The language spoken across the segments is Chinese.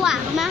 网吗？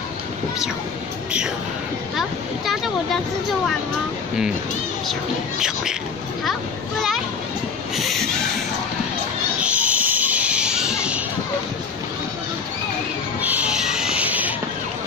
好，抓住我的蜘蛛网哦。嗯。好，过来。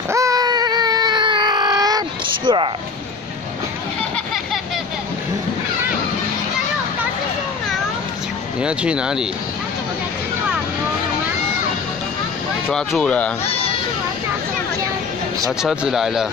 啊！去啊！你要去哪里？抓住了。啊，车子来了。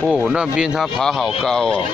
哦，那边它爬好高哦。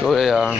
对呀。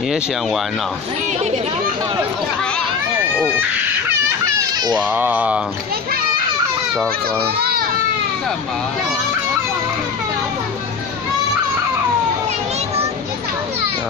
也想玩呢？哦，哇，糟糕！干嘛？啊？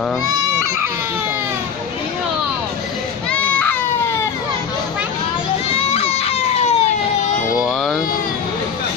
我，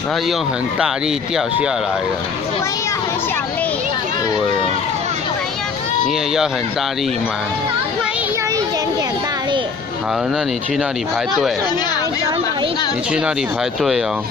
那用很大力掉下来了。我也要很小力。对啊。你也要很大力吗？我也要一点点大力。好，那你去那里排队。你去那里排队哦。